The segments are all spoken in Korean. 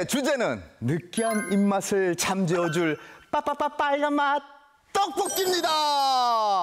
오늘의 주제는 느끼한 입맛을 잠재워줄 빠빠빠 빨간 맛 떡볶이입니다.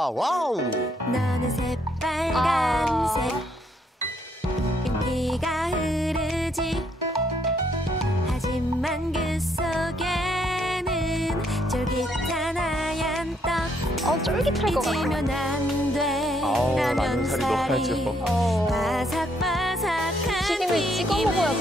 와우. 너는 새빨간색 윤기가 흐르지 하지만 그 속에는 쫄깃한 하얀 떡 어, 쫄깃할 것 같아. 잊으면 안돼 라면 살이. 바삭바삭한 튀김을 찍어 먹어야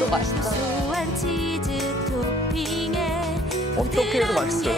치즈 토핑에 어떻게 해도 맛있어요.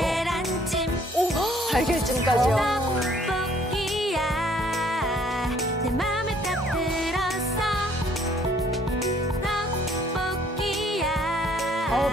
오, 달걀찜까지요.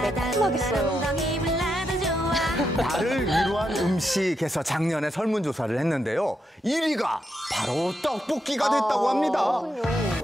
매콤하겠어요. 엉덩이 불나도 좋아 나를 위로한 음식에서 작년에 설문조사를 했는데요. 1위가 바로 떡볶이가 됐다고 합니다. 우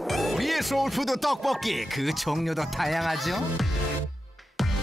soul food 떡볶이 그 종류도 다양하죠.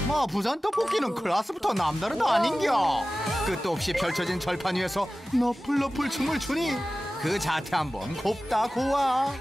뭐 부산 떡볶이는 클래스부터 남다르다 아닌겨. 끝도 없이 펼쳐진 철판 위에서 너풀너풀 춤을 추니 그 자태 한번 곱다 고와.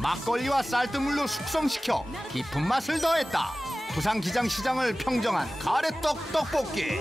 막걸리와 쌀뜨물로 숙성시켜 깊은 맛을 더했다. 부산 기장시장을 평정한 가래떡 떡볶이.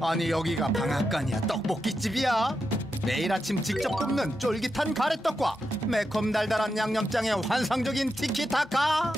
아니 여기가 방앗간이야 떡볶이집이야 매일 아침 직접 굽는 쫄깃한 가래떡과 매콤 달달한 양념장의 환상적인 티키타카.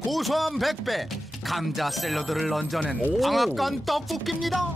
고소한 백배 감자 샐러드를 얹어낸 오. 방앗간 떡볶이입니다.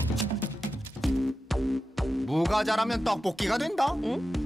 무가 자라면 떡볶이가 된다?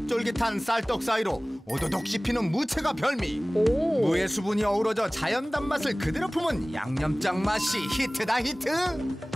쫄깃한 쌀떡 사이로 오도독 씹히는 무채가 별미. 오. 무의 수분이 어우러져 자연 단맛을 그대로 품은 양념장 맛이 히트다 히트.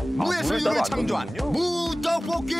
무의 아, 안 창조한. 무떡볶이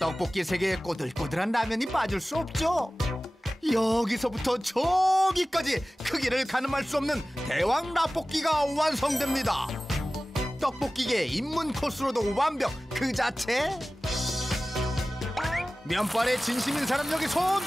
떡볶이 세계에 꼬들꼬들한 라면이 빠질 수 없죠. 여기서부터 저기까지 크기를 가늠할 수 없는 대왕 라볶이가 완성됩니다. 떡볶이계 입문 코스로도 완벽 그 자체. 면발에 진심인 사람 여기 손!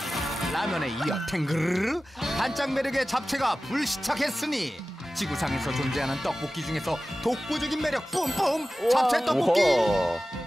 라면에 이어 탱그르르! 반짝 매력의 잡채가 불시착했으니 지구상에서 존재하는 떡볶이 중에서 독보적인 매력 뿜뿜! 잡채 떡볶이! 우와.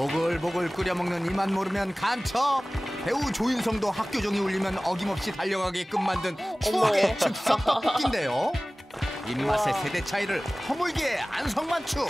보글보글 끓여 먹는 이만 모르면 간첩. 배우 조인성도 학교종이 울리면 어김없이 달려가게끔 만든 추억의 즉석 떡볶이인데요. 입맛의 세대 차이를 허물게 안성맞춤.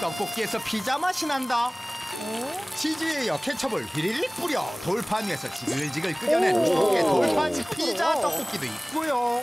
떡볶이에서 피자 맛이 난다. 치즈에 여 케첩을 휘리릭 뿌려 돌판 위에서 지글지글 끓여낸 추억의 돌판 피자 떡볶이도 있고요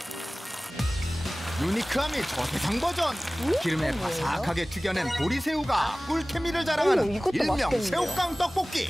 유니크함이 저세상 버전. 기름에 바삭하게 튀겨낸 보리새우가 꿀케미를 자랑하는 오, 일명 맛있겠네요. 새우깡 떡볶이.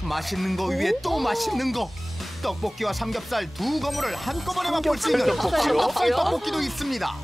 맛있는 거 위에 또 맛있는 거. 떡볶이와 삼겹살 두 거물을 한꺼번에 맛볼 수 있는? 삼겹살 떡볶이도 있습니다.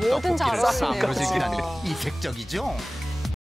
뭐든 떡볶이를 싹. 그러시기란 이색적이죠